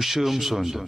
Işığım söndü.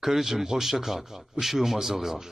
Karıcığım hoşça kal. Işığım azalıyor.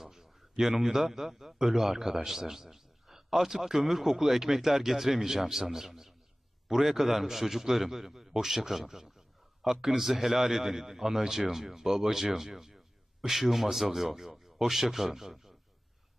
Yanımda ölü arkadaşlarım. Artık kömür kokulu ekmekler getiremeyeceğim sanırım. Buraya kadarmış çocuklarım. Hoşça kalın. Hakkınızı helal edin anacığım, babacığım. Işığım azalıyor. Hoşça kalın.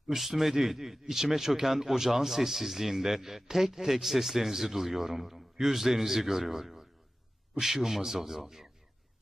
Üstüme değil, içime çöken ocağın sessizliğinde tek tek seslerinizi duyuyorum. Yüzlerinizi görüyorum. Işığım azalıyor.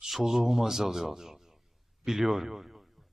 Soluğum azalıyor. Biliyorum.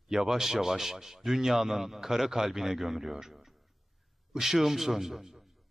Yavaş yavaş dünyanın kara kalbine gömülüyor. Işığım söndü.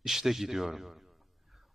İşte gidiyorum.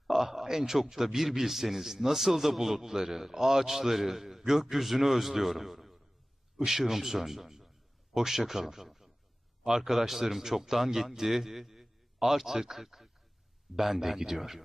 Ah en çok da bir bilseniz nasıl da bulutları, ağaçları, gökyüzünü özlüyorum. Işığım söndü. Hoşça kalın. Arkadaşlarım çoktan gitti. Artık ben de gidiyorum.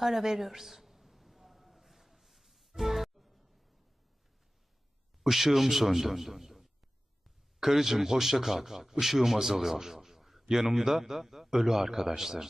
Ara veriyoruz. Işığım söndü. Karıcığım hoşça kal. Işığım azalıyor. Yanımda ölü arkadaşlarım.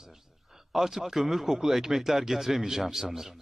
Artık kömür kokulu ekmekler getiremeyeceğim sanırım.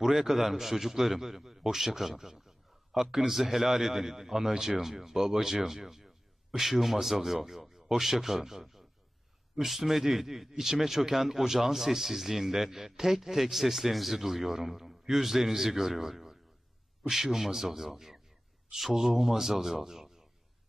Buraya kadarmış çocuklarım. Hoşça kalın. Hakkınızı helal edin anacığım, babacığım. Işığım azalıyor. Hoşça kalın. Üstüme değil, içime çöken ocağın sessizliğinde tek tek seslerinizi duyuyorum. Yüzlerinizi görüyorum. Işığım azalıyor. Soluğum azalıyor.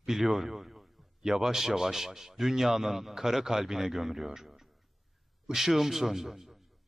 Biliyorum. Yavaş yavaş dünyanın kara kalbine gömülüyor. Işığım söndü.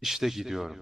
İşte gidiyorum.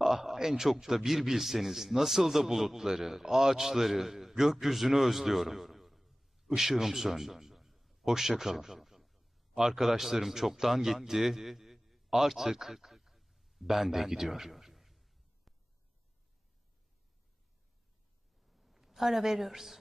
Ah en çok da bir bilseniz nasıl da bulutları, ağaçları, gökyüzünü özlüyorum. Işığım söndü. Hoşça. Arkadaşlarım çoktan gitti. Artık ben de gidiyorum. Ara veriyoruz.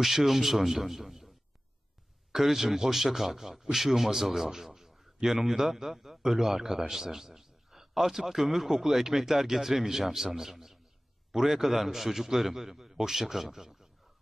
Işığım söndü. Karıcığım hoşça kal. Işığım azalıyor. Yanımda ölü arkadaşlarım. Artık kömür kokulu ekmekler getiremeyeceğim sanırım. Buraya kadarmış çocuklarım. Hoşça kalın.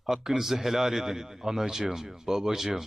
Hakkınızı helal edin anacığım, babacığım.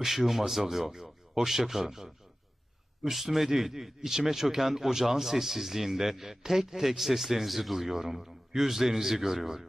Işığım azalıyor. Hoşça kalın. Üstüme değil, içime çöken ocağın sessizliğinde tek tek seslerinizi duyuyorum. Yüzlerinizi görüyorum.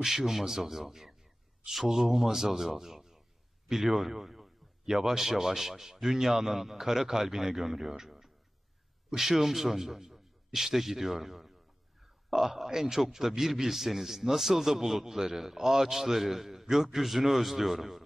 Işığım azalıyor. Soluğum azalıyor. Biliyorum. Yavaş yavaş dünyanın kara kalbine gömülüyor. Işığım söndü. İşte gidiyorum. Ah en çok da bir bilseniz nasıl da bulutları, ağaçları, gökyüzünü özlüyorum.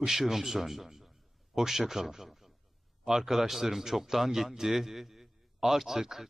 Işığım söndü. Hoşça kalın. Arkadaşlarım çoktan gitti. Artık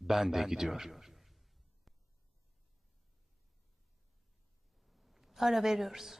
ben de gidiyorum. Ara veriyoruz.